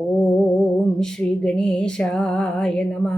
ഓം ശ്രീ ഗണേശായ നമ.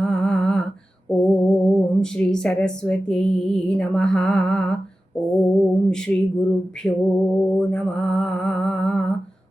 ഓം ശ്രീ സരസ്വത്യൈ നമ. ഓം ശ്രീ ഗുരുഭ്യോ നമ.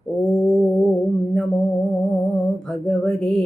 ഓം നമോ ഭഗവതേ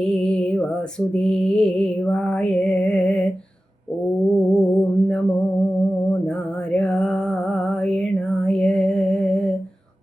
വാസുദേവായ. ഓം നമോ നാരായണായ.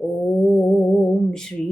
ഓം ശ്രീ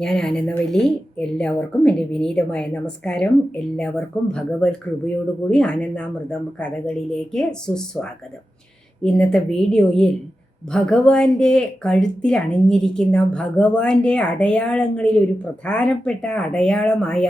ഞാൻ ആനന്ദവല്ലി. എല്ലാവർക്കും എന്റെ വിനീതമായ നമസ്കാരം. എല്ലാവർക്കും ഭഗവത് കൃപയോടുകൂടി ആനന്ദാമൃതം കഥകളിലേക്ക് സുസ്വാഗതം. ഇന്നത്തെ വീഡിയോയിൽ ഭഗവാന്റെ കഴുത്തിൽ അണിഞ്ഞിരിക്കുന്ന ഭഗവാന്റെ അടയാളങ്ങളിൽ ഒരു പ്രധാനപ്പെട്ട അടയാളമായ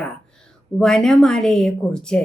വനമാലയെക്കുറിച്ച്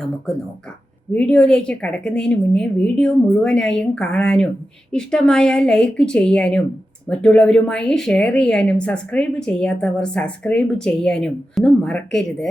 നമുക്ക് നോക്കാം. വീഡിയോയിലേക്ക് കടക്കുന്നതിന് മുന്നേ വീഡിയോ മുഴുവനായും കാണാനും ഇഷ്ടമായ ലൈക്ക് ചെയ്യാനും മറ്റുള്ളവരുമായി ഷെയർ ചെയ്യാനും സബ്സ്ക്രൈബ് ചെയ്യാത്തവർ സബ്സ്ക്രൈബ് ചെയ്യാനും ഒന്നും മറക്കരുത്.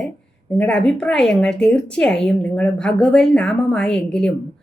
നിങ്ങളുടെ അഭിപ്രായങ്ങൾ തീർച്ചയായും നിങ്ങൾ ഭഗവൽ നാമമായെങ്കിലും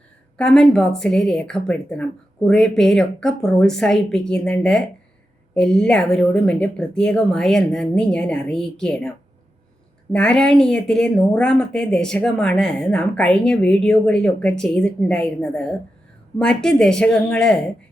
കമന്റ് ബോക്സിൽ രേഖപ്പെടുത്തണം. കുറേ പേരൊക്കെ പ്രോത്സാഹിപ്പിക്കുന്നുണ്ട്. എല്ലാവരോടും എന്റെ പ്രത്യേകമായ നന്ദി ഞാൻ അറിയിക്കണം നാരായണീയത്തിലെ നൂറാമത്തെ ദശകമാണ് നാം കഴിഞ്ഞ വീഡിയോകളിലൊക്കെ ചെയ്തിട്ടുണ്ടായിരുന്നത്. മറ്റ് ദശകങ്ങൾ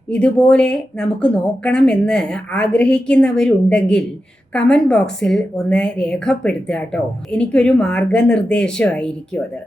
ഇതുപോലെ നമുക്ക് നോക്കണമെന്ന് ആഗ്രഹിക്കുന്നവരുണ്ടെങ്കിൽ കമന്റ് ബോക്സിൽ ഒന്ന് രേഖപ്പെടുത്തുക കേട്ടോ. എനിക്കൊരു മാർഗനിർദ്ദേശമായിരിക്കും അത്.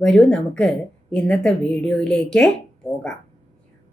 വരൂ നമുക്ക് ഇന്നത്തെ വീഡിയോയിലേക്ക് പോകാം.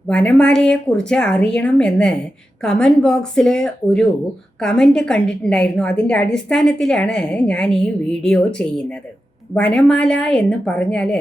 വനമാലയെക്കുറിച്ച് അറിയണം എന്ന് കമന്റ് ബോക്സിൽ ഒരു കമന്റ് കണ്ടിട്ടുണ്ടായിരുന്നു. അതിന്റെ അടിസ്ഥാനത്തിലാണ് ഞാൻ ഈ വീഡിയോ ചെയ്യുന്നത്. വനമാല എന്ന് പറഞ്ഞാൽ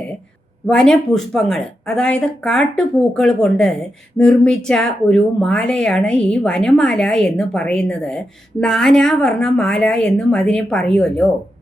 വനപുഷ്പങ്ങൾ അതായത് കാട്ടുപൂക്കൾ കൊണ്ട് നിർമ്മിച്ച ഒരു മാലയാണ് ഈ വനമാല എന്ന് പറയുന്നത്. നാനാവർണ മാല എന്നും അതിനെ പറയുമല്ലോ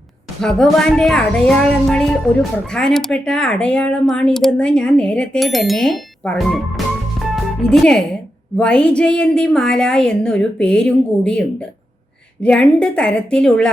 ഭഗവാന്റെ അടയാളങ്ങളിൽ ഒരു പ്രധാനപ്പെട്ട അടയാളമാണിതെന്ന് ഞാൻ നേരത്തെ തന്നെ പറഞ്ഞു. ഇതിന് വൈജയന്തി മാല എന്നൊരു പേരും കൂടിയുണ്ട്. രണ്ട് തരത്തിലുള്ള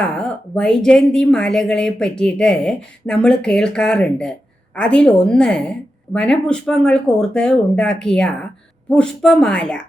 വൈജയന്തി മാലകളെ പറ്റിയിട്ട് നമ്മൾ കേൾക്കാറുണ്ട്. അതിലൊന്ന് വനപുഷ്പങ്ങൾ കോർത്ത് ഉണ്ടാക്കിയ പുഷ്പമാല.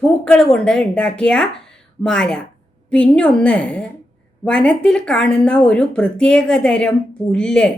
പൂക്കൾ കൊണ്ട് ഉണ്ടാക്കിയ മാല. പിന്നൊന്ന് വനത്തിൽ കാണുന്ന ഒരു പ്രത്യേകതരം പുല്ല്.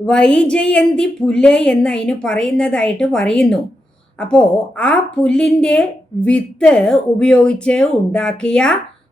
വൈജയന്തി പുല്ല് എന്ന് അതിന് പറയുന്നതായിട്ട് പറയുന്നു. അപ്പോൾ ആ പുല്ലിന്റെ വിത്ത് ഉപയോഗിച്ച് ഉണ്ടാക്കിയ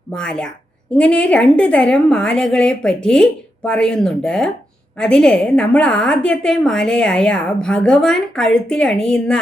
മാല. ഇങ്ങനെ രണ്ട് തരം മാലകളെ പറ്റി പറയുന്നുണ്ട്. അതിൽ നമ്മൾ ആദ്യത്തെ മാലയായ ഭഗവാൻ കഴുത്തിലണിയുന്ന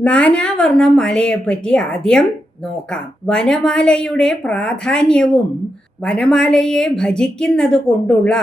നാനാവർണ മാലയെപ്പറ്റി ആദ്യം നോക്കാം. വനമാലയുടെ പ്രാധാന്യവും വനമാലയെ ഭജിക്കുന്നത് കൊണ്ടുള്ള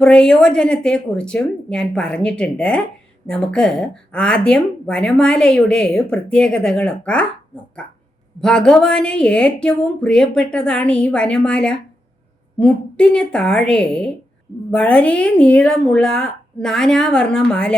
പ്രയോജനത്തെക്കുറിച്ചും ഞാൻ പറഞ്ഞിട്ടുണ്ട്. നമുക്ക് ആദ്യം വനമാലയുടെ പ്രത്യേകതകളൊക്കെ നോക്കാം. ഭഗവാന് ഏറ്റവും പ്രിയപ്പെട്ടതാണ് ഈ വനമാല. മുട്ടിന് താഴെ വളരെ നീളമുള്ള നാനാവർണമാല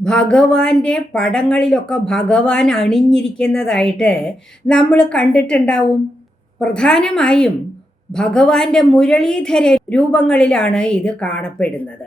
ഭഗവാന്റെ പടങ്ങളിലൊക്കെ ഭഗവാൻ അണിഞ്ഞിരിക്കുന്നതായിട്ട് നമ്മൾ കണ്ടിട്ടുണ്ടാവും. പ്രധാനമായും ഭഗവാന്റെ മുരളീധര രൂപങ്ങളിലാണ് ഇത് കാണപ്പെടുന്നത്.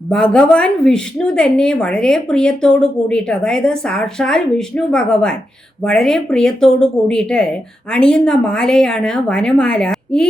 ഭഗവാൻ വിഷ്ണു തന്നെ വളരെ പ്രിയത്തോടു കൂടിയിട്ട് അതായത് സാക്ഷാൽ വിഷ്ണു ഭഗവാൻ വളരെ പ്രിയത്തോടു കൂടിയിട്ട് അണിയുന്ന മാലയാണ് വനമാല. ഈ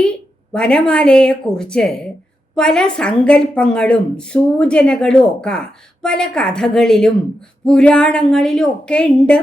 വനമാലയെക്കുറിച്ച് പല സങ്കല്പങ്ങളും സൂചനകളും ഒക്കെ പല കഥകളിലും പുരാണങ്ങളിലും ഒക്കെ ഉണ്ട്.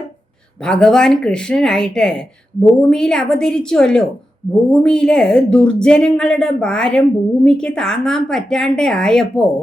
ഭഗവാൻ കൃഷ്ണനായിട്ട് ഭൂമിയിൽ അവതരിച്ചുവല്ലോ. ഭൂമിയിൽ ദുർജനങ്ങളുടെ ഭാരം ഭൂമിക്ക് താങ്ങാൻ പറ്റാണ്ട് ആയപ്പോൾ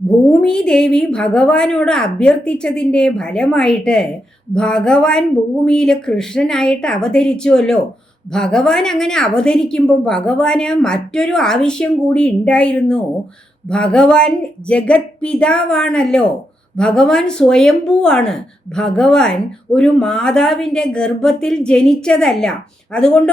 ഭൂമി ദേവി ഭഗവാനോട് അഭ്യർത്ഥിച്ചതിന്റെ ഫലമായിട്ട് ഭഗവാൻ ഭൂമിയിൽ കൃഷ്ണനായിട്ട് അവതരിച്ചുവല്ലോ. ഭഗവാൻ അങ്ങനെ അവതരിക്കുമ്പോൾ ഭഗവാന് മറ്റൊരു ആവശ്യം കൂടി ഉണ്ടായിരുന്നു. ഭഗവാൻ ജഗത് പിതാവാണല്ലോ. ഭഗവാൻ സ്വയംഭൂവാണ്. ഭഗവാൻ ഒരു മാതാവിന്റെ ഗർഭത്തിൽ ജനിച്ചതല്ല. അതുകൊണ്ട്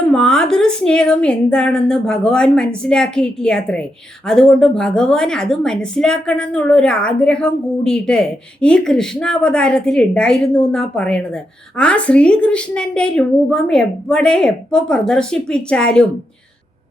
മാതൃസ്നേഹം എന്താണെന്ന് ഭഗവാൻ മനസ്സിലാക്കിയിട്ടില്ല അത്രേ. അതുകൊണ്ട് ഭഗവാൻ അത് മനസ്സിലാക്കണം എന്നുള്ള ഒരു ആഗ്രഹം കൂടിയിട്ട് ഈ കൃഷ്ണാവതാരത്തിൽ ഉണ്ടായിരുന്നു എന്നാണ് പറയണത്. ആ ശ്രീകൃഷ്ണന്റെ രൂപം എവിടെ എപ്പോൾ പ്രദർശിപ്പിച്ചാലും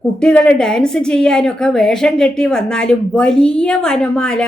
കുട്ടികൾ ഡാൻസ് ചെയ്യാനൊക്കെ വേഷം കെട്ടി വന്നാലും വലിയ വനമാല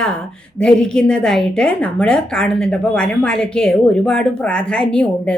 ധരിക്കുന്നതായിട്ട് നമ്മൾ കാണുന്നുണ്ട്. അപ്പോൾ വനമാലയ്ക്ക് ഒരുപാട് പ്രാധാന്യമുണ്ട്.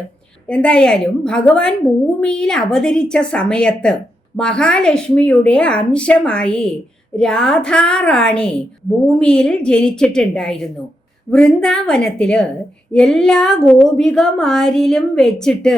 എന്തായാലും ഭഗവാൻ ഭൂമിയിൽ അവതരിച്ച സമയത്ത് മഹാലക്ഷ്മിയുടെ അംശമായി രാധാറാണി ഭൂമിയിൽ ജനിച്ചിട്ടുണ്ടായിരുന്നു. വൃന്ദാവനത്തിൽ എല്ലാ ഗോപികമാരിലും വെച്ചിട്ട്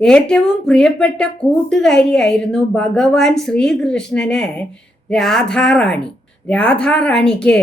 ഏറ്റവും പ്രിയപ്പെട്ട കൂട്ടുകാരിയായിരുന്നു ഭഗവാൻ ശ്രീകൃഷ്ണന് രാധാറാണി. രാധാറാണിക്ക്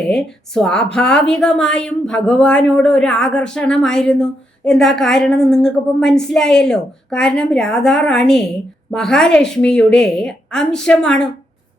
സ്വാഭാവികമായും ഭഗവാനോട് ഒരു ആകർഷണമായിരുന്നു. എന്താ കാരണം നിങ്ങൾക്കിപ്പം മനസ്സിലായല്ലോ. കാരണം രാധാറാണി മഹാലക്ഷ്മിയുടെ അംശമാണ്.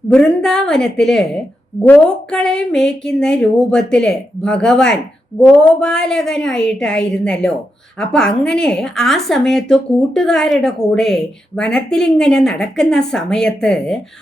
വൃന്ദാവനത്തിൽ ഗോക്കളെ മേയ്ക്കുന്ന രൂപത്തിൽ ഭഗവാൻ ഗോപാലകനായിട്ടായിരുന്നല്ലോ. അപ്പൊ അങ്ങനെ ആ സമയത്ത് കൂട്ടുകാരുടെ കൂടെ വനത്തിലിങ്ങനെ നടക്കുന്ന സമയത്ത്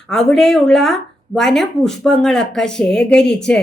അവിടെയുള്ള വനപുഷ്പങ്ങളൊക്കെ ശേഖരിച്ച്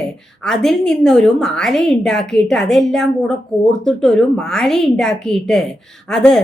അതിൽ നിന്നൊരു മാല ഉണ്ടാക്കിയിട്ട് അതെല്ലാം കൂടെ കോർത്തിട്ടൊരു മാല ഉണ്ടാക്കിയിട്ട് അത്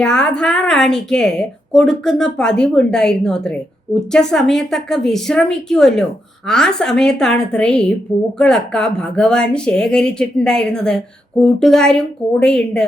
രാധാറാണിക്ക് കൊടുക്കുന്ന പതിവുണ്ടായിരുന്നു അത്രേ. ഉച്ച സമയത്തൊക്കെ വിശ്രമിക്കുമല്ലോ ആ സമയത്താണ് അത്രേ ഈ പൂക്കളൊക്കെ ഭഗവാൻ ശേഖരിച്ചിട്ടുണ്ടായിരുന്നത്. കൂട്ടുകാരും കൂടെയുണ്ട്.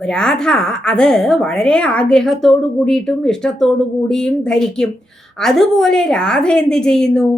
രാധ അത് വളരെ ആഗ്രഹത്തോടു കൂടിയിട്ടും ഇഷ്ടത്തോടു കൂടിയും ധരിക്കും. അതുപോലെ രാധ എന്ത് ചെയ്യുന്നു?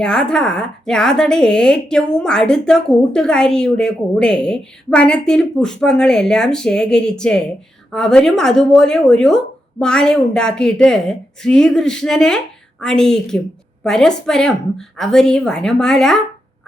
രാധ രാധയുടെ ഏറ്റവും അടുത്ത കൂട്ടുകാരിയുടെ കൂടെ വനത്തിൽ പുഷ്പങ്ങളെല്ലാം ശേഖരിച്ച് അവരും അതുപോലെ ഒരു മാല ഉണ്ടാക്കിയിട്ട് ശ്രീകൃഷ്ണനെ അണിയിക്കും. പരസ്പരം അവർ ഈ വനമാല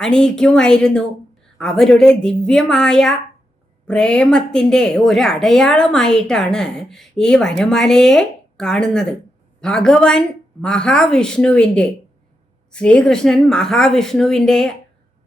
അണിയിക്കുമായിരുന്നു. അവരുടെ ദിവ്യമായ പ്രേമത്തിന്റെ ഒരു അടയാളമായിട്ടാണ് ഈ വനമാലയെ കാണുന്നത്. ഭഗവാൻ മഹാവിഷ്ണുവിന്റെ ശ്രീകൃഷ്ണൻ മഹാവിഷ്ണുവിന്റെ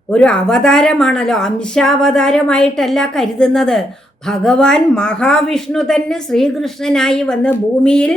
ഒരു അവതാരമാണല്ലോ അംശാവതാരമായിട്ടല്ല കരുതുന്നത്. ഭഗവാൻ മഹാവിഷ്ണു തന്നെ ശ്രീകൃഷ്ണനായി വന്ന് ഭൂമിയിൽ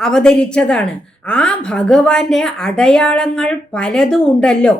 അവതരിച്ചതാണ്. ആ ഭഗവാന്റെ അടയാളങ്ങൾ പലതും ഉണ്ടല്ലോ.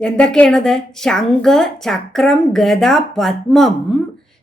എന്തൊക്കെയാണത്? ശംഖ് ചക്രം ഗത പത്മം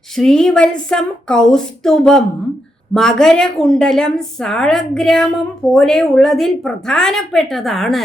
ശ്രീവത്സം കൗസ്തുഭം മകരകുണ്ടലം സാഴഗ്രാമം പോലെ ഉള്ളതിൽ പ്രധാനപ്പെട്ടതാണ്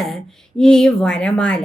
ഈ വനമാല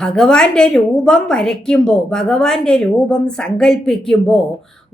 ഭഗവാന്റെ രൂപം വരയ്ക്കുമ്പോൾ ഭഗവാന്റെ രൂപം സങ്കല്പിക്കുമ്പോൾ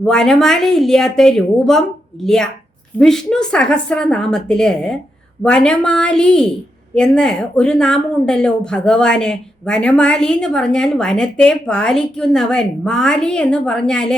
വനമാലയില്ലാത്ത രൂപം ഇല്ല. വിഷ്ണു സഹസ്രനാമത്തിൽ വനമാലി എന്ന് ഒരു നാമമുണ്ടല്ലോ ഭഗവാന്. വനമാലി എന്ന് പറഞ്ഞാൽ വനത്തെ പാലിക്കുന്നവൻ മാലി എന്ന് പറഞ്ഞാൽ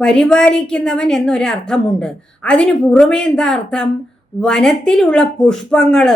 പരിപാലിക്കുന്നവൻ എന്നൊരർത്ഥമുണ്ട്. അതിന് പുറമെ എന്താ അർത്ഥം? വനത്തിലുള്ള പുഷ്പങ്ങൾ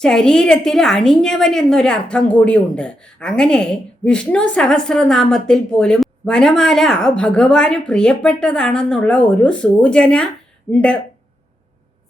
ശരീരത്തിൽ അണിഞ്ഞവൻ എന്നൊരർത്ഥം കൂടിയുണ്ട്. അങ്ങനെ വിഷ്ണു സഹസ്രനാമത്തിൽ പോലും വനമാല ഭഗവാന് പ്രിയപ്പെട്ടതാണെന്നുള്ള ഒരു സൂചന ഉണ്ട്.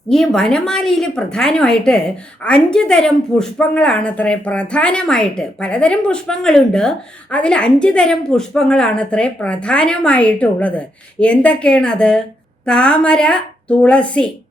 ഈ വനമാലയിൽ പ്രധാനമായിട്ട് അഞ്ച് തരം പുഷ്പങ്ങളാണത്രേ പ്രധാനമായിട്ട്. പലതരം പുഷ്പങ്ങളുണ്ട്. അതിൽ അഞ്ച് തരം പുഷ്പങ്ങളാണത്രേ പ്രധാനമായിട്ടുള്ളത്. എന്തൊക്കെയാണത്? താമര തുളസി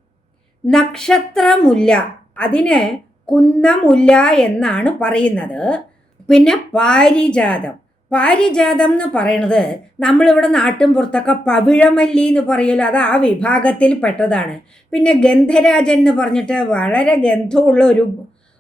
നക്ഷത്രമുല്ല. അതിന് കുന്നമുല്ല എന്നാണ് പറയുന്നത്. പിന്നെ പാരിജാതം. പാരിജാതം എന്ന് പറയണത് നമ്മളിവിടെ നാട്ടും പുറത്തൊക്കെ പവിഴമല്ലി എന്ന് പറയുമല്ലോ അത് ആ വിഭാഗത്തിൽ പെട്ടതാണ്. പിന്നെ ഗന്ധരാജൻ എന്ന് പറഞ്ഞിട്ട് വളരെ ഗന്ധമുള്ള ഒരു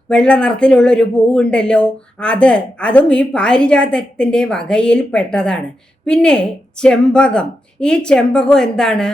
വെള്ള നിറത്തിലുള്ള ഒരു പൂവുണ്ടല്ലോ അത് അതും ഈ പാരിജാതത്തിന്റെ വകയിൽ പെട്ടതാണ്. പിന്നെ ചെമ്പകം. ഈ ചെമ്പകം എന്താണ്?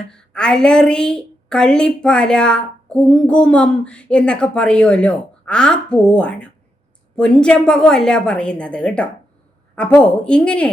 അലറി കള്ളിപ്പാല കുങ്കുമം എന്നൊക്കെ പറയുമല്ലോ. ആ പൂവാണ്. പൊൻചെമ്പകം അല്ല പറയുന്നത് കേട്ടോ. അപ്പോൾ ഇങ്ങനെ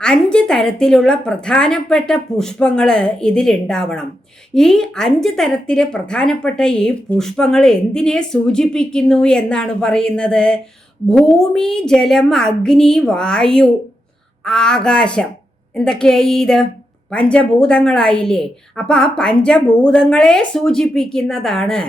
അഞ്ച് തരത്തിലുള്ള പ്രധാനപ്പെട്ട പുഷ്പങ്ങൾ ഇതിലുണ്ടാവണം. ഈ അഞ്ച് തരത്തിലെ പ്രധാനപ്പെട്ട ഈ പുഷ്പങ്ങൾ എന്തിനെ സൂചിപ്പിക്കുന്നു എന്നാണ് പറയുന്നത്? ഭൂമി ജലം അഗ്നി വായു ആകാശം. എന്തൊക്കെയായി ഇത്? പഞ്ചഭൂതങ്ങളായില്ലേ? അപ്പോൾ ആ പഞ്ചഭൂതങ്ങളെ സൂചിപ്പിക്കുന്നതാണ്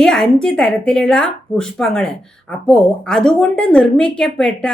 ഈ അഞ്ച് തരത്തിലുള്ള പുഷ്പങ്ങൾ അപ്പോൾ അതുകൊണ്ട് നിർമ്മിക്കപ്പെട്ട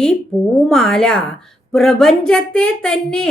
ഈ പൂമാല പ്രപഞ്ചത്തെ തന്നെ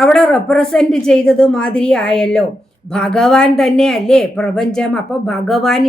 അവിടെ റെപ്രസെന്റ് ചെയ്തത് മാതിരി ആയല്ലോ ഭഗവാൻ തന്നെ അല്ലേ പ്രപഞ്ചം? അപ്പോൾ ഭഗവാൻ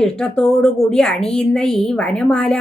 കൂടി അണിയുന്ന ഈ വനമാല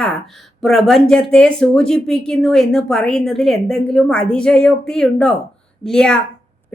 പ്രപഞ്ചത്തെ സൂചിപ്പിക്കുന്നു എന്ന് പറയുന്നതിൽ എന്തെങ്കിലും അതിശയോക്തിയുണ്ടോ? ഇല്ല.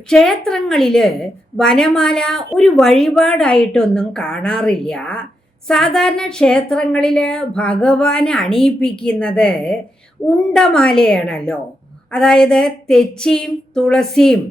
ക്ഷേത്രങ്ങളിൽ വനമാല ഒരു വഴിപാടായിട്ടൊന്നും കാണാറില്ല. സാധാരണ ക്ഷേത്രങ്ങളിൽ ഭഗവാനെ അണിയിപ്പിക്കുന്നത് ഉണ്ടമാലയാണല്ലോ. അതായത് തെച്ചിയും തുളസിയും.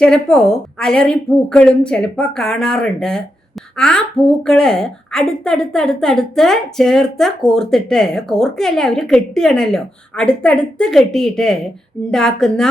ചിലപ്പോ ചിലപ്പോൾ അലറിപ്പൂക്കളും ചിലപ്പോൾ കാണാറുണ്ട്. ആ പൂക്കൾ അടുത്തടുത്തടുത്തടുത്ത് ചേർത്ത് കോർത്തിട്ട് കോർക്കുകയല്ല അവർ കെട്ടുകയാണല്ലോ. അടുത്തടുത്ത് കെട്ടിയിട്ട് ഉണ്ടാക്കുന്ന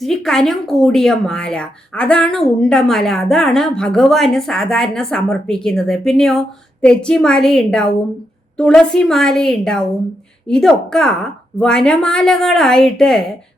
ഇത്തിരി കനം കൂടിയ മാല. അതാണ് ഉണ്ടമാല. അതാണ് ഭഗവാന് സാധാരണ സമർപ്പിക്കുന്നത്. പിന്നെയോ തെച്ചിമാല ഉണ്ടാവും തുളസിമാല ഉണ്ടാവും ഇതൊക്കെ വനമാലകളായിട്ട്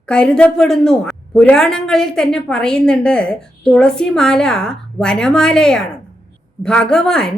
കരുതപ്പെടുന്നു. പുരാണങ്ങളിൽ തന്നെ പറയുന്നുണ്ട് തുളസിമാല വനമാലയാണ്. ഭഗവാൻ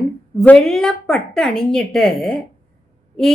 വെള്ളപ്പട്ടണിഞ്ഞിട്ട് ഈ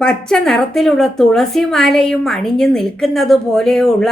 പച്ച നിറത്തിലുള്ള തുളസിമാലയും അണിഞ്ഞു നിൽക്കുന്നത് പോലെയുള്ള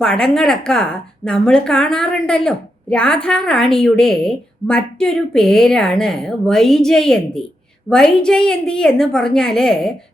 പടങ്ങളൊക്കെ നമ്മൾ കാണാറുണ്ടല്ലോ. രാധാറാണിയുടെ മറ്റൊരു പേരാണ് വൈജയന്തി. വൈജയന്തി എന്ന് പറഞ്ഞാൽ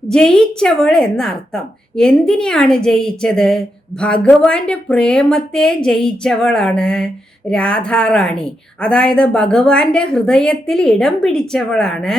ജയിച്ചവൾ എന്നർത്ഥം. എന്തിനെയാണ് ജയിച്ചത്? ഭഗവാന്റെ പ്രേമത്തെ ജയിച്ചവളാണ് രാധാറാണി. അതായത് ഭഗവാന്റെ ഹൃദയത്തിൽ ഇടം പിടിച്ചവളാണ്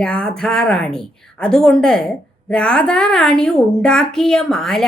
രാധാറാണി. അതുകൊണ്ട് രാധാറാണി ഉണ്ടാക്കിയ മാല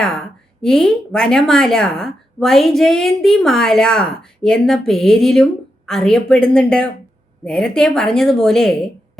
ഈ വനമാല വൈജയന്തി മാല എന്ന പേരിലും അറിയപ്പെടുന്നുണ്ട്. നേരത്തെ പറഞ്ഞതുപോലെ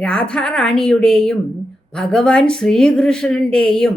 രാധാറാണിയുടെയും ഭഗവാൻ ശ്രീകൃഷ്ണന്റെയും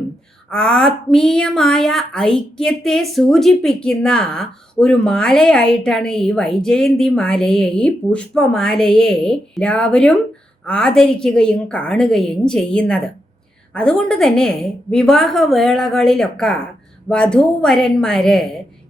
ആത്മീയമായ ഐക്യത്തെ സൂചിപ്പിക്കുന്ന ഒരു മാലയായിട്ടാണ് ഈ വൈജയന്തി മാലയെ ഈ പുഷ്പമാലയെ എല്ലാവരും ആദരിക്കുകയും കാണുകയും ചെയ്യുന്നത്. അതുകൊണ്ട് തന്നെ വിവാഹവേളകളിലൊക്കെ വധൂവരന്മാര്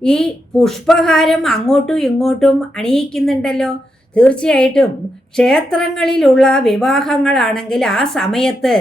ഈ പുഷ്പഹാരം അങ്ങോട്ടും ഇങ്ങോട്ടും അണിയിക്കുന്നുണ്ടല്ലോ. തീർച്ചയായിട്ടും ക്ഷേത്രങ്ങളിലുള്ള വിവാഹങ്ങളാണെങ്കിൽ ആ സമയത്ത്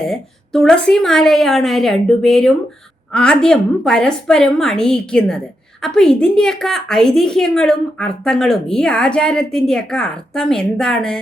തുളസിമാലയാണ് രണ്ടുപേരും ആദ്യം പരസ്പരം അണിയിക്കുന്നത്. അപ്പോൾ ഇതിന്റെയൊക്കെ ഐതിഹ്യങ്ങളും അർത്ഥങ്ങളും ഈ ആചാരത്തിന്റെയൊക്കെ അർത്ഥം എന്താണ്?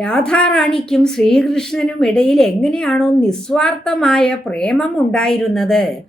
രാധാറാണിക്കും ശ്രീകൃഷ്ണനും ഇടയിൽ എങ്ങനെയാണോ നിസ്വാർത്ഥമായ പ്രേമം ഉണ്ടായിരുന്നത്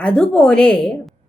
അതുപോലെ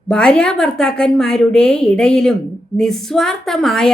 ഭാര്യാഭർത്താക്കന്മാരുടെ ഇടയിലും നിസ്വാർത്ഥമായ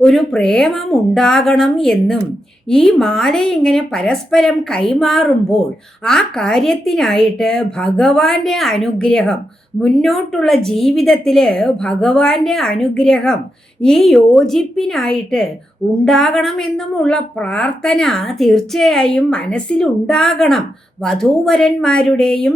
ഒരു പ്രേമം ഉണ്ടാകണം എന്നും ഈ മാല ഇങ്ങനെ പരസ്പരം കൈമാറുമ്പോൾ ആ കാര്യത്തിനായിട്ട് ഭഗവാന്റെ അനുഗ്രഹം മുന്നോട്ടുള്ള ജീവിതത്തിൽ ഭഗവാന്റെ അനുഗ്രഹം ഈ യോജിപ്പിനായിട്ട് ഉണ്ടാകണമെന്നുമുള്ള പ്രാർത്ഥന തീർച്ചയായും മനസ്സിലുണ്ടാകണം. വധൂവരന്മാരുടെയും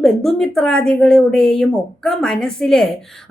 ബന്ധുമിത്രാദികളുടെയും ഒക്കെ മനസ്സിൽ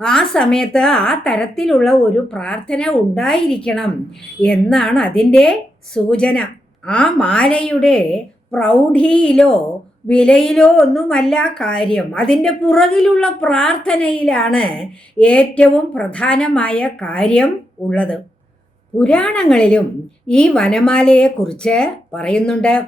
ആ സമയത്ത് ആ തരത്തിലുള്ള ഒരു പ്രാർത്ഥന ഉണ്ടായിരിക്കണം. എന്നാണ് അതിന്റെ സൂചന. ആ മാലയുടെ പ്രൗഢിയിലോ വിലയിലോ ഒന്നുമല്ല കാര്യം. അതിന്റെ പുറകിലുള്ള പ്രാർത്ഥനയിലാണ് ഏറ്റവും പ്രധാനമായ കാര്യം ഉള്ളത്. പുരാണങ്ങളിലും ഈ വനമാലയെക്കുറിച്ച് പറയുന്നുണ്ട്.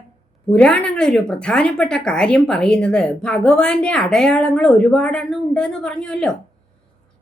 പുരാണങ്ങളിൽ ഒരു പ്രധാനപ്പെട്ട കാര്യം പറയുന്നത് ഭഗവാന്റെ അടയാളങ്ങൾ ഒരുപാടെണ്ണം ഉണ്ടെന്ന് പറഞ്ഞുവല്ലോ.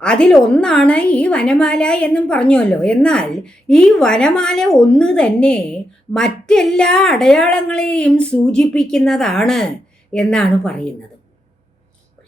അതിലൊന്നാണ് ഈ വനമാല എന്നും പറഞ്ഞുവല്ലോ. എന്നാൽ ഈ വനമാല ഒന്ന് തന്നെ മറ്റെല്ലാ അടയാളങ്ങളെയും സൂചിപ്പിക്കുന്നതാണ് എന്നാണ് പറയുന്നത്.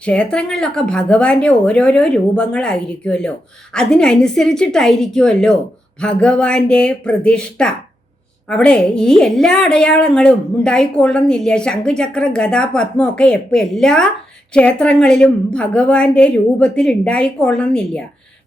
ക്ഷേത്രങ്ങളിലൊക്കെ ഭഗവാന്റെ ഓരോരോ രൂപങ്ങളായിരിക്കുമല്ലോ അതിനനുസരിച്ചിട്ടായിരിക്കുമല്ലോ ഭഗവാന്റെ പ്രതിഷ്ഠ. അവിടെ ഈ എല്ലാ അടയാളങ്ങളും ഉണ്ടായിക്കൊള്ളുന്നില്ല. ശംഖുചക്ര ഗത പത്മമൊക്കെ എപ്പോൾ എല്ലാ ക്ഷേത്രങ്ങളിലും ഭഗവാന്റെ രൂപത്തിൽ ഉണ്ടായിക്കൊള്ളണമെന്നില്ല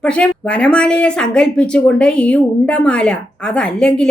പക്ഷെ വനമാലയെ സങ്കല്പിച്ചുകൊണ്ട് ഈ ഉണ്ടമാല അതല്ലെങ്കിൽ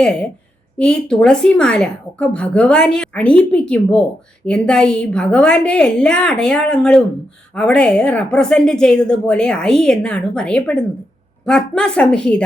ഈ തുളസിമാല ഒക്കെ ഭഗവാനെ അണിയിപ്പിക്കുമ്പോൾ എന്താ ഈ ഭഗവാന്റെ എല്ലാ അടയാളങ്ങളും അവിടെ റെപ്രസെന്റ് ചെയ്തതുപോലെ ആയി എന്നാണ് പറയപ്പെടുന്നത്. പത്മസംഹിത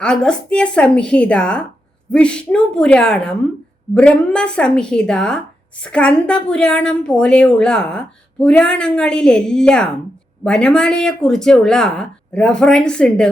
അഗസ്ത്യ സംഹിത വിഷ്ണു പുരാണം ബ്രഹ്മസംഹിത സ്കന്ദപുരാണം പോലെയുള്ള പുരാണങ്ങളിലെല്ലാം വനമാലയെക്കുറിച്ചുള്ള റഫറൻസ് ഉണ്ട്.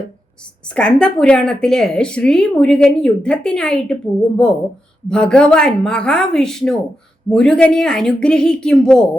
സ്കന്ദപുരാണത്തിൽ ശ്രീ മുരുകൻ യുദ്ധത്തിനായിട്ട് പോകുമ്പോൾ ഭഗവാൻ മഹാവിഷ്ണു മുരുകനെ അനുഗ്രഹിക്കുമ്പോൾ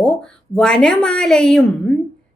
വനമാലയും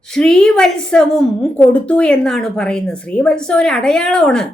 ശ്രീവത്സവും കൊടുത്തു എന്നാണ് പറയുന്നത്. ശ്രീവത്സവ ഒരു അടയാളമാണ്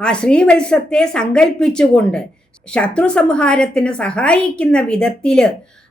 ആ ശ്രീവത്സത്തെ സങ്കല്പിച്ചുകൊണ്ട് ശത്രു സംഹാരത്തിന് സഹായിക്കുന്ന വിധത്തിൽ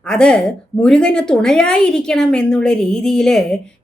അത് മുരുകന് തുണയായിരിക്കണം എന്നുള്ള രീതിയിൽ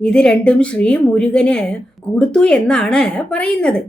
ഇത് രണ്ടും ശ്രീ മുരുകന് കൊടുത്തു എന്നാണ് പറയുന്നത്.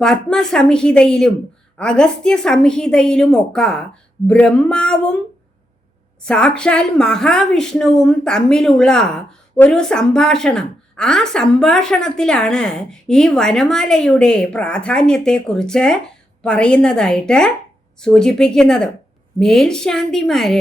പത്മസംഹിതയിലും അഗസ്ത്യ സംഹിതയിലും ഒക്കെ ബ്രഹ്മാവും സാക്ഷാൽ മഹാവിഷ്ണുവും തമ്മിലുള്ള ഒരു സംഭാഷണം. ആ സംഭാഷണത്തിലാണ് ഈ വനമാലയുടെ പ്രാധാന്യത്തെക്കുറിച്ച് പറയുന്നതായിട്ട് സൂചിപ്പിക്കുന്നത്. മേൽശാന്തിമാർ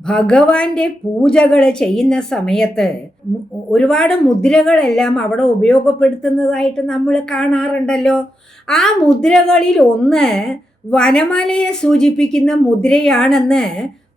ഭഗവാന്റെ പൂജകൾ ചെയ്യുന്ന സമയത്ത് ഒരുപാട് മുദ്രകളെല്ലാം അവിടെ ഉപയോഗപ്പെടുത്തുന്നതായിട്ട് നമ്മൾ കാണാറുണ്ടല്ലോ. ആ മുദ്രകളിൽ ഒന്ന് വനമാലയെ സൂചിപ്പിക്കുന്ന മുദ്രയാണെന്ന്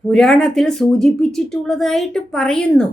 പുരാണത്തിൽ സൂചിപ്പിച്ചിട്ടുള്ളതായിട്ട് പറയുന്നു.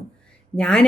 ഞാൻ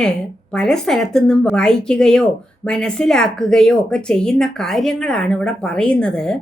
പല സ്ഥലത്തു നിന്നും വായിക്കുകയോ മനസ്സിലാക്കുകയോ ഒക്കെ ചെയ്യുന്ന കാര്യങ്ങളാണ് ഇവിടെ പറയുന്നത്.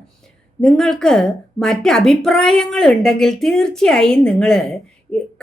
നിങ്ങൾക്ക് മറ്റ് അഭിപ്രായങ്ങൾ ഉണ്ടെങ്കിൽ തീർച്ചയായും നിങ്ങൾ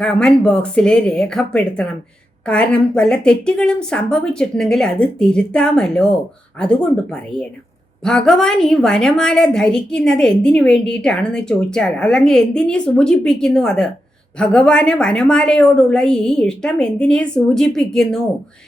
കമന്റ് ബോക്സിൽ രേഖപ്പെടുത്തണം. കാരണം വല്ല തെറ്റുകളും സംഭവിച്ചിട്ടുണ്ടെങ്കിൽ അത് തിരുത്താമല്ലോ. അതുകൊണ്ട് പറയണം. ഭഗവാൻ ഈ വനമാല ധരിക്കുന്നത് എന്തിനു വേണ്ടിയിട്ടാണെന്ന് ചോദിച്ചാൽ അല്ലെങ്കിൽ എന്തിനെ സൂചിപ്പിക്കുന്നു അത്? ഭഗവാന് വനമാലയോടുള്ള ഈ ഇഷ്ടം എന്തിനെ സൂചിപ്പിക്കുന്നു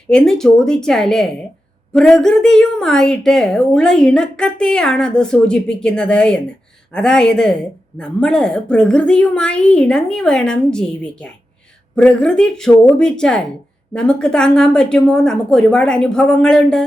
എന്ന് ചോദിച്ചാൽ പ്രകൃതിയുമായിട്ട് ഉള്ള ഇണക്കത്തെയാണ് അത് സൂചിപ്പിക്കുന്നത് എന്ന്. അതായത് നമ്മൾ പ്രകൃതിയുമായി ഇണങ്ങി വേണം ജീവിക്കാൻ. പ്രകൃതി ക്ഷോഭിച്ചാൽ നമുക്ക് താങ്ങാൻ പറ്റുമോ? നമുക്ക് ഒരുപാട് അനുഭവങ്ങളുണ്ട്.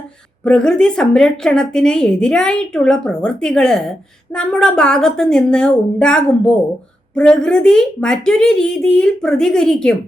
പ്രകൃതി സംരക്ഷണത്തിന് എതിരായിട്ടുള്ള പ്രവൃത്തികൾ നമ്മുടെ ഭാഗത്ത് നിന്ന് ഉണ്ടാകുമ്പോൾ പ്രകൃതി മറ്റൊരു രീതിയിൽ പ്രതികരിക്കും.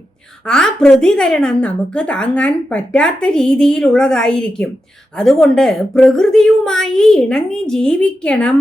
ആ പ്രതികരണം നമുക്ക് താങ്ങാൻ പറ്റാത്ത രീതിയിലുള്ളതായിരിക്കും. അതുകൊണ്ട് പ്രകൃതിയുമായി ഇണങ്ങി ജീവിക്കണം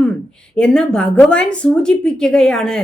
എന്ന് ഭഗവാൻ സൂചിപ്പിക്കുകയാണ്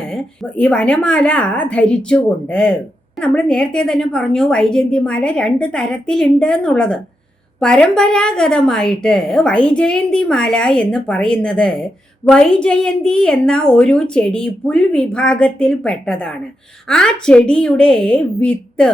ഈ വനമാല ധരിച്ചുകൊണ്ട്. നമ്മൾ നേരത്തെ തന്നെ പറഞ്ഞു വൈജന്തിമാല രണ്ട് തരത്തിലുണ്ട് എന്നുള്ളത്. പരമ്പരാഗതമായിട്ട് വൈജയന്തിമാല എന്ന് പറയുന്നത് വൈജയന്തി എന്ന ഒരു ചെടി പുൽവിഭാഗത്തിൽ പെട്ടതാണ്. ആ ചെടിയുടെ വിത്ത്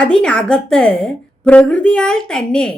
അതിനകത്ത് പ്രകൃതിയാൽ തന്നെ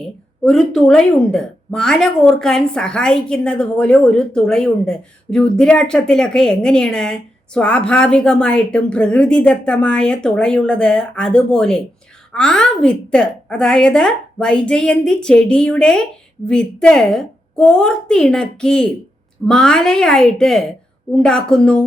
ഒരു തുളയുണ്ട്. മാല കോർക്കാൻ സഹായിക്കുന്നത് പോലെ ഒരു തുളയുണ്ട്. രുദ്രാക്ഷത്തിലൊക്കെ എങ്ങനെയാണ്? സ്വാഭാവികമായിട്ടും പ്രകൃതിദത്തമായ തുളയുള്ളത് അതുപോലെ ആ വിത്ത് അതായത് വൈജയന്തി ചെടിയുടെ വിത്ത് കോർത്തിണക്കി മാലയായിട്ട് ഉണ്ടാക്കുന്നു.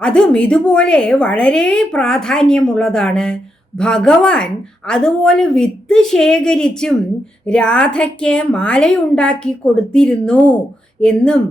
അതും ഇതുപോലെ വളരെ പ്രാധാന്യമുള്ളതാണ്. ഭഗവാൻ അതുപോലെ വിത്ത് ശേഖരിച്ചും രാധയ്ക്ക് മാലയുണ്ടാക്കി കൊടുത്തിരുന്നു എന്നും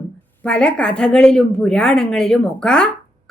പല കഥകളിലും പുരാണങ്ങളിലും ഒക്കെ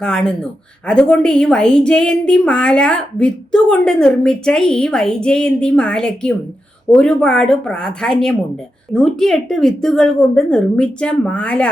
കാണുന്നു. അതുകൊണ്ട് ഈ വൈജയന്തി മാല വിത്തുകൊണ്ട് നിർമ്മിച്ച ഈ വൈജയന്തി മാലയ്ക്കും ഒരുപാട് പ്രാധാന്യമുണ്ട്. നൂറ്റിയെട്ട് വിത്തുകൾ കൊണ്ട് നിർമ്മിച്ച മാല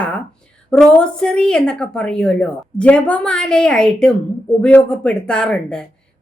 റോസറി എന്നൊക്കെ പറയുമല്ലോ ജപമാലയായിട്ടും ഉപയോഗപ്പെടുത്താറുണ്ട്.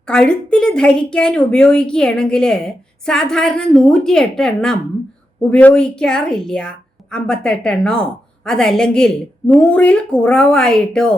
കഴുത്തിൽ ധരിക്കാൻ ഉപയോഗിക്കുകയാണെങ്കിൽ സാധാരണ നൂറ്റിയെട്ട് എണ്ണം ഉപയോഗിക്കാറില്ല. അമ്പത്തെട്ടെണ്ണോ അതല്ലെങ്കിൽ നൂറിൽ കുറവായിട്ടോ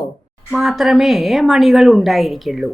മാത്രമേ മണികൾ ഉണ്ടായിരിക്കുള്ളൂ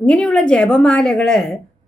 ഇങ്ങനെയുള്ള ജപമാലകൾ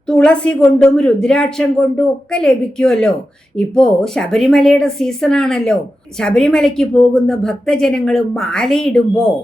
തുളസി കൊണ്ടും രുദ്രാക്ഷം കൊണ്ടും ഒക്കെ ലഭിക്കുമല്ലോ ഇപ്പോൾ ശബരിമലയുടെ സീസണാണല്ലോ ശബരിമലയ്ക്ക് പോകുന്ന ഭക്തജനങ്ങളും മാലയിടുമ്പോൾ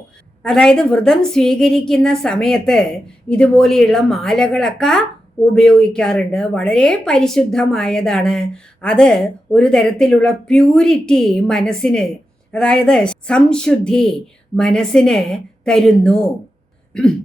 അതായത് വ്രതം സ്വീകരിക്കുന്ന സമയത്ത് ഇതുപോലെയുള്ള മാലകളൊക്കെ ഉപയോഗിക്കാറുണ്ട്. വളരെ പരിശുദ്ധമായതാണ്. അത് ഒരു തരത്തിലുള്ള പ്യൂരിറ്റി മനസ്സിന് അതായത് സംശുദ്ധി മനസ്സിന് തരുന്നു.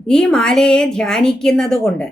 ഈ മാലയെ ധ്യാനിക്കുന്നത് കൊണ്ട്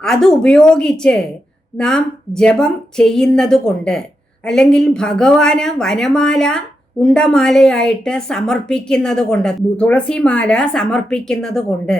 അത് ഉപയോഗിച്ച് നാം ജപം ചെയ്യുന്നത് കൊണ്ട് അല്ലെങ്കിൽ ഭഗവാന് വനമാല ഉണ്ടമാലയായിട്ട് സമർപ്പിക്കുന്നത് കൊണ്ട് തുളസിമാല സമർപ്പിക്കുന്നത് കൊണ്ട്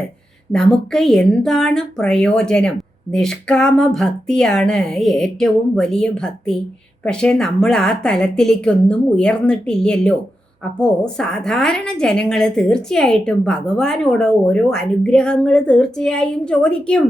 നമുക്ക് എന്താണ് പ്രയോജനം? നിഷ്കാമ ഭക്തിയാണ് ഏറ്റവും വലിയ ഭക്തി. പക്ഷേ നമ്മൾ ആ തലത്തിലേക്കൊന്നും ഉയർന്നിട്ടില്ലല്ലോ. അപ്പോൾ സാധാരണ ജനങ്ങൾ തീർച്ചയായിട്ടും ഭഗവാനോട് ഓരോ അനുഗ്രഹങ്ങൾ തീർച്ചയായും ചോദിക്കും.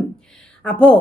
അപ്പോൾ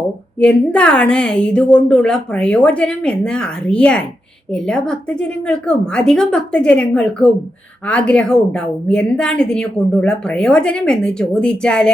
എന്താണ് ഇതുകൊണ്ടുള്ള പ്രയോജനം എന്ന് അറിയാൻ എല്ലാ ഭക്തജനങ്ങൾക്കും അധികം ഭക്തജനങ്ങൾക്കും ആഗ്രഹം ഉണ്ടാവും. എന്താണ് ഇതിനെ കൊണ്ടുള്ള പ്രയോജനം എന്ന് ചോദിച്ചാൽ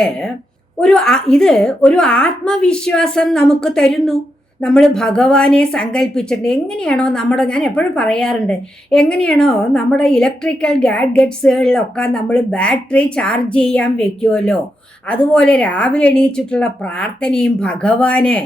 ഒരു ഇത് ഒരു ആത്മവിശ്വാസം നമുക്ക് തരുന്നു. നമ്മൾ ഭഗവാനെ സങ്കല്പിച്ചിട്ട് എങ്ങനെയാണോ നമ്മുടെ ഞാൻ എപ്പോഴും പറയാറുണ്ട് എങ്ങനെയാണോ നമ്മുടെ ഇലക്ട്രിക്കൽ ഗാഡ്ഗറ്റ്സുകളിലൊക്കെ നമ്മൾ ബാറ്ററി ചാർജ് ചെയ്യാൻ വെക്കുമല്ലോ അതുപോലെ രാവിലെ എണീച്ചിട്ടുള്ള പ്രാർത്ഥനയും ഭഗവാനെ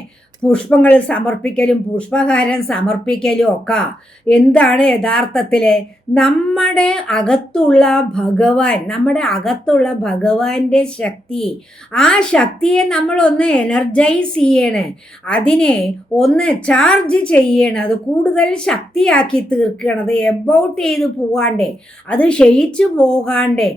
പുഷ്പങ്ങൾ സമർപ്പിക്കലും പുഷ്പഹാരം സമർപ്പിക്കലും ഒക്കെ എന്താണ് യഥാർത്ഥത്തിൽ നമ്മുടെ അകത്തുള്ള ഭഗവാൻ നമ്മുടെ അകത്തുള്ള ഭഗവാന്റെ ശക്തി. ആ ശക്തിയെ നമ്മൾ ഒന്ന് എനർജൈസ് ചെയ്യണേ. അതിനെ ഒന്ന് ചാർജ് ചെയ്യണം. അത് കൂടുതൽ ശക്തിയാക്കി തീർക്കണത് എബൌട്ട് ചെയ്ത് പോവാണ്ടേ. അത് ക്ഷയിച്ചു പോകാണ്ടേ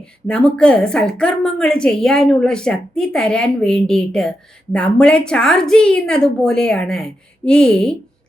നമുക്ക് സൽക്കർമ്മങ്ങൾ ചെയ്യാനുള്ള ശക്തി തരാൻ വേണ്ടിയിട്ട് നമ്മളെ ചാർജ് ചെയ്യുന്നത് പോലെയാണ് ഈ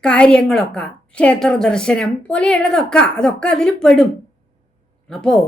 കാര്യങ്ങളൊക്കെ. ക്ഷേത്ര ദർശനം പോലെയുള്ളതൊക്കെ അതൊക്കെ അതിൽ പെടും. അപ്പോൾ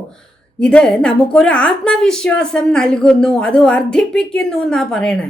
ഇത് നമുക്കൊരു ആത്മവിശ്വാസം നൽകുന്നു അത് വർദ്ധിപ്പിക്കുന്നു എന്നാ പറയണേ.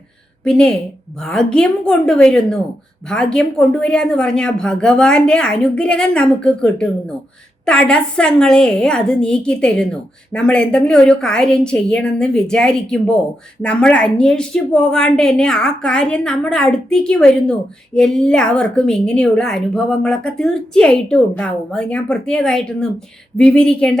പിന്നെ ഭാഗ്യം കൊണ്ടുവരുന്നു. ഭാഗ്യം കൊണ്ടുവരിക എന്ന് പറഞ്ഞാൽ ഭഗവാന്റെ അനുഗ്രഹം നമുക്ക് കിട്ടുന്നു. തടസ്സങ്ങളെ അത് നീക്കിത്തരുന്നു നമ്മൾ എന്തെങ്കിലും ഒരു കാര്യം ചെയ്യണമെന്ന് വിചാരിക്കുമ്പോൾ നമ്മൾ അന്വേഷിച്ചു പോകാണ്ട് തന്നെ ആ കാര്യം നമ്മുടെ അടുത്തേക്ക് വരുന്നു. എല്ലാവർക്കും ഇങ്ങനെയുള്ള അനുഭവങ്ങളൊക്കെ തീർച്ചയായിട്ടും ഉണ്ടാവും. അത് ഞാൻ പ്രത്യേകമായിട്ടൊന്നും വിവരിക്കേണ്ട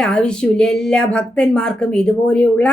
ആവശ്യമില്ല. എല്ലാ ഭക്തന്മാർക്കും ഇതുപോലെയുള്ള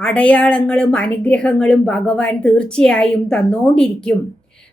അടയാളങ്ങളും അനുഗ്രഹങ്ങളും ഭഗവാൻ തീർച്ചയായും തന്നുകൊണ്ടിരിക്കും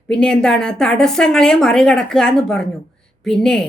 പിന്നെ എന്താണ്? തടസ്സങ്ങളെ മറികടക്കുക എന്ന് പറഞ്ഞു. പിന്നെ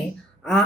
ആ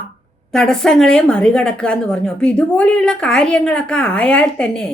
തടസ്സങ്ങളെ മറികടക്കുക എന്ന് പറഞ്ഞു. അപ്പോൾ ഇതുപോലെയുള്ള കാര്യങ്ങളൊക്കെ ആയാൽ തന്നെ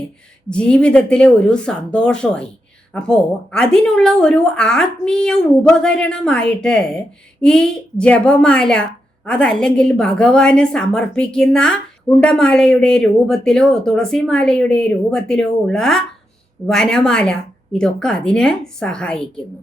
ജീവിതത്തിലെ ഒരു സന്തോഷമായി. അപ്പോൾ അതിനുള്ള ഒരു ആത്മീയ ഉപകരണമായിട്ട് ഈ ജപമാല അതല്ലെങ്കിൽ ഭഗവാന് സമർപ്പിക്കുന്ന ഉണ്ടമാലയുടെ രൂപത്തിലോ തുളസിമാലയുടെ രൂപത്തിലോ ഉള്ള വനമാല ഇതൊക്കെ അതിന് സഹായിക്കുന്നു.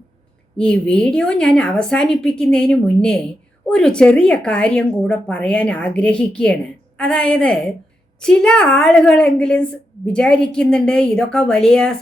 ഈ വീഡിയോ ഞാൻ അവസാനിപ്പിക്കുന്നതിന് മുന്നേ ഒരു ചെറിയ കാര്യം കൂടെ പറയാൻ ആഗ്രഹിക്കുകയാണ്. അതായത് ചില ആളുകളെങ്കിലും വിചാരിക്കുന്നുണ്ട് ഇതൊക്കെ വലിയ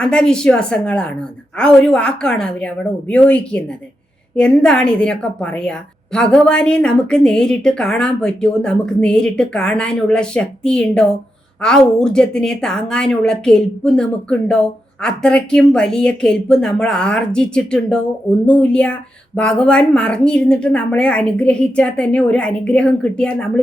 അന്ധവിശ്വാസങ്ങളാണെന്ന്. ആ ഒരു വാക്കാണ് അവർ അവിടെ ഉപയോഗിക്കുന്നത്. എന്താണ് ഇതിനൊക്കെ പറയുക ഭഗവാനെ നമുക്ക് നേരിട്ട് കാണാൻ പറ്റുമോ? നമുക്ക് നേരിട്ട് കാണാനുള്ള ശക്തിയുണ്ടോ? ആ ഊർജത്തിനെ താങ്ങാനുള്ള കെൽപ്പ് നമുക്കുണ്ടോ? അത്രയ്ക്കും വലിയ കെൽപ്പ് നമ്മൾ ആർജിച്ചിട്ടുണ്ടോ? ഒന്നുമില്ല. ഭഗവാൻ മറിഞ്ഞിരുന്നിട്ട് നമ്മളെ അനുഗ്രഹിച്ചാൽ തന്നെ ഒരു അനുഗ്രഹം കിട്ടിയാൽ നമ്മൾ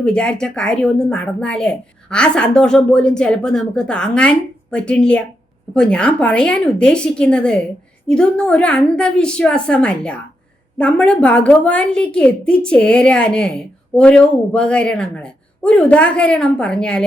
വിചാരിച്ച കാര്യമൊന്നും നടന്നാൽ ആ സന്തോഷം പോലും ചിലപ്പോൾ നമുക്ക് താങ്ങാൻ പറ്റുന്നില്ല. അപ്പോൾ ഞാൻ പറയാൻ ഉദ്ദേശിക്കുന്നത് ഇതൊന്നും ഒരു അന്ധവിശ്വാസമല്ല. നമ്മൾ ഭഗവാനിലേക്ക് എത്തിച്ചേരാൻ ഓരോ ഉപകരണങ്ങൾ. ഒരു ഉദാഹരണം പറഞ്ഞാൽ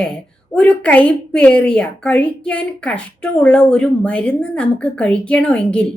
ഒരു കൈപ്പേറിയ കഴിക്കാൻ കഷ്ടമുള്ള ഒരു മരുന്ന് നമുക്ക് കഴിക്കണമെങ്കിൽ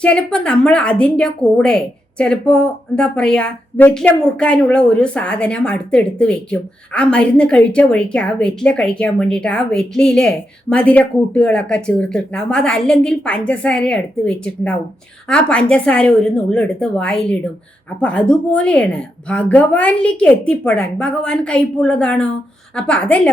ചിലപ്പോൾ നമ്മൾ അതിന്റെ കൂടെ ചിലപ്പോൾ എന്താ പറയുക വെറ്റില മുറുക്കാനുള്ള ഒരു സാധനം അടുത്തെടുത്ത് വെക്കും. ആ മരുന്ന് കഴിച്ച വഴിക്ക് ആ വെറ്റില കഴിക്കാൻ വേണ്ടിയിട്ട് ആ വെറ്റിലയിലെ മധുരക്കൂട്ടുകളൊക്കെ ചേർത്തിട്ടുണ്ടാവും. അതല്ലെങ്കിൽ പഞ്ചസാര എടുത്ത് വെച്ചിട്ടുണ്ടാവും. ആ പഞ്ചസാര ഒരു നുള്ളെടുത്ത് വായിലിടും. അപ്പോൾ അതുപോലെയാണ് ഭഗവാനിലേക്ക് എത്തിപ്പെടാൻ. ഭഗവാൻ കയ്പുള്ളതാണോ? അപ്പം അതല്ല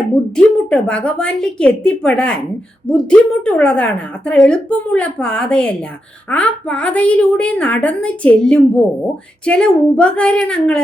ബുദ്ധിമുട്ട് ഭഗവാനിലേക്ക് എത്തിപ്പെടാൻ ബുദ്ധിമുട്ടുള്ളതാണ്. അത്ര എളുപ്പമുള്ള പാതയല്ല. ആ പാതയിലൂടെ നടന്ന് ചെല്ലുമ്പോൾ ചില ഉപകരണങ്ങൾ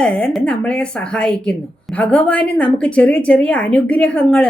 നമ്മളെ സഹായിക്കുന്നു. ഭഗവാന് നമുക്ക് ചെറിയ ചെറിയ അനുഗ്രഹങ്ങൾ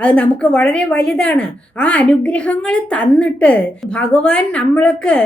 അത് നമുക്ക് വളരെ വലുതാണ്. ആ അനുഗ്രഹങ്ങൾ തന്നിട്ട് ഭഗവാൻ നമ്മൾക്ക്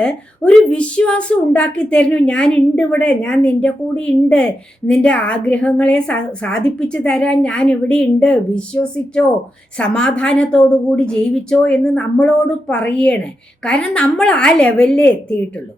ഒരു വിശ്വാസം ഉണ്ടാക്കി തരുന്നു. ഞാൻ ഉണ്ട് ഇവിടെ ഞാൻ നിന്റെ കൂടെ ഉണ്ട്. നിന്റെ ആഗ്രഹങ്ങളെ സാധിപ്പിച്ചു തരാൻ ഞാൻ ഇവിടെ ഉണ്ട്. വിശ്വസിച്ചോ സമാധാനത്തോടു കൂടി ജീവിച്ചോ എന്ന് നമ്മളോട് പറയണേ. കാരണം നമ്മൾ ആ ലെവലിലേ എത്തിയിട്ടുള്ളൂ.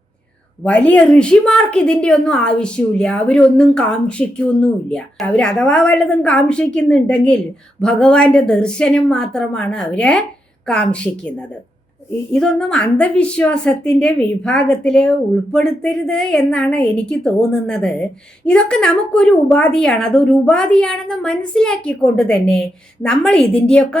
വലിയ ഋഷിമാർക്ക് ഇതിന്റെ ഒന്നും ആവശ്യമില്ല. അവരൊന്നും കാക്ഷിക്കൊന്നുമില്ല. അവർ അഥവാ വല്ലതും കാക്ഷിക്കുന്നുണ്ടെങ്കിൽ ഭഗവാന്റെ ദർശനം മാത്രമാണ് അവരെ കാക്ഷിക്കുന്നത്. ഇതൊന്നും അന്ധവിശ്വാസത്തിന്റെ വിഭാഗത്തിൽ ഉൾപ്പെടുത്തരുത് എന്നാണ് എനിക്ക് തോന്നുന്നത്. ഇതൊക്കെ നമുക്കൊരു ഉപാധിയാണ്. അതൊരു ഉപാധിയാണെന്ന് മനസ്സിലാക്കിക്കൊണ്ട് തന്നെ നമ്മൾ ഇതിന്റെയൊക്കെ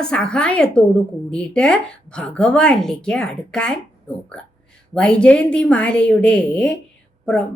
സഹായത്തോടു കൂടിയിട്ട് ഭഗവാനിലേക്ക് അടുക്കാൻ നോക്കുക. വൈജയന്തി മാലയുടെ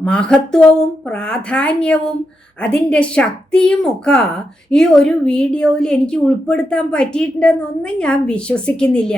മഹത്വവും പ്രാധാന്യവും അതിന്റെ ശക്തിയും ഒക്കെ ഈ ഒരു വീഡിയോയിൽ എനിക്ക് ഉൾപ്പെടുത്താൻ പറ്റിയിട്ടുണ്ടെന്നൊന്നും ഞാൻ വിശ്വസിക്കുന്നില്ല.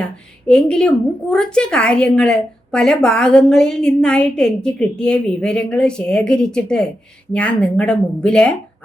എങ്കിലും കുറച്ച് കാര്യങ്ങൾ പല ഭാഗങ്ങളിൽ നിന്നായിട്ട് എനിക്ക് കിട്ടിയ വിവരങ്ങൾ ശേഖരിച്ചിട്ട് ഞാൻ നിങ്ങളുടെ മുമ്പിൽ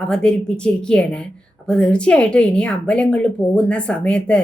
അവതരിപ്പിച്ചിരിക്കുകയാണ്. അപ്പോൾ തീർച്ചയായിട്ടും ഇനി അമ്പലങ്ങളിൽ പോകുന്ന സമയത്ത്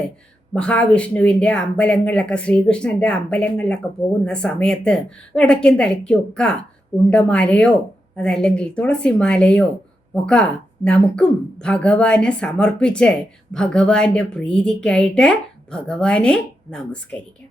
മഹാവിഷ്ണുവിന്റെ അമ്പലങ്ങളിലൊക്കെ ശ്രീകൃഷ്ണന്റെ അമ്പലങ്ങളിലൊക്കെ പോകുന്ന സമയത്ത് ഇടയ്ക്കും തലയ്ക്കുമൊക്കെ ഉണ്ടമാലയോ അതല്ലെങ്കിൽ തുളസിമാലയോ ഒക്കെ നമുക്കും ഭഗവാനെ സമർപ്പിച്ച് ഭഗവാന്റെ പ്രീതിക്കായിട്ട് ഭഗവാനെ നമസ്കരിക്കാം.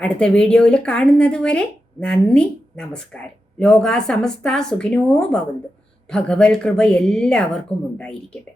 അടുത്ത വീഡിയോയിൽ കാണുന്നത് വരെ നന്ദി നമസ്കാരം. ലോകാ സമസ്ത സുഖിനോ ഭവന്തു. ഭഗവത് കൃപ എല്ലാവർക്കും ഉണ്ടായിരിക്കട്ടെ.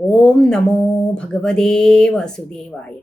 ഓം നമോ ഭഗവതേ വസുദേവായ.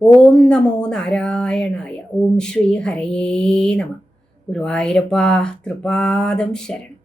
ഓം നമോ നാരായണായ ഓം ശ്രീ ഹരയേ നമ. ഗുരുവായൂരപ്പ തൃപാദം ശരണം.